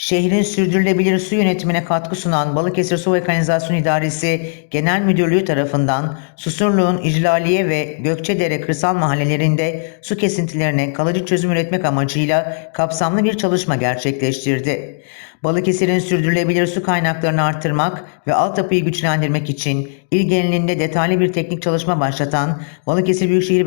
Şehrin sürdürülebilir su yönetimine katkı sunan Balıkesir Su ve Kanalizasyon İdaresi Genel Müdürlüğü tarafından Susurluğun İclaliye ve Gökçedere kırsal mahallelerinde su kesintilerine kalıcı çözüm üretmek amacıyla kapsamlı bir çalışma gerçekleştirdi. Balıkesir'in sürdürülebilir su kaynaklarını artırmak ve altyapıyı güçlendirmek için il genelinde detaylı bir teknik çalışma başlatan Balıkesir Büyükşehir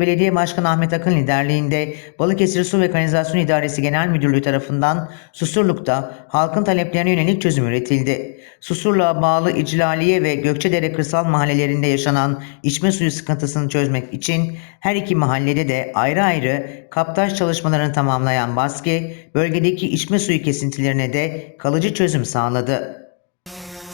Belediye Başkanı Ahmet Akın liderliğinde Balıkesir Su ve Kanalizasyon İdaresi Genel Müdürlüğü tarafından Susurluk'ta halkın taleplerine yönelik çözüm üretildi. Susurluğa bağlı İclaliye ve Gökçedere kırsal mahallelerinde yaşanan içme suyu sıkıntısını çözmek için her iki mahallede de ayrı ayrı kaptaş çalışmalarını tamamlayan BASKİ, bölgedeki içme suyu kesintilerine de kalıcı çözüm sağladı.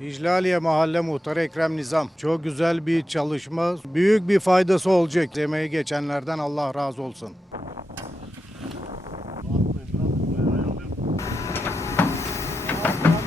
İclaliye Mahalle Muhtarı Ekrem Nizam. Çok güzel bir çalışma. Büyük bir faydası olacak. Emeği geçenlerden Allah razı olsun.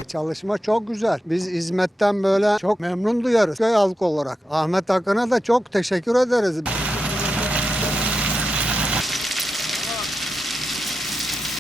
Çalışma çok güzel. Biz hizmetten böyle çok memnun duyarız köy halkı olarak. Ahmet Akın'a da çok teşekkür ederiz.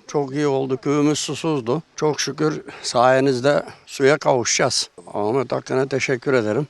Çok iyi oldu. Köyümüz susuzdu. Çok şükür sayenizde suya kavuşacağız. Ahmet Akın'a teşekkür ederim.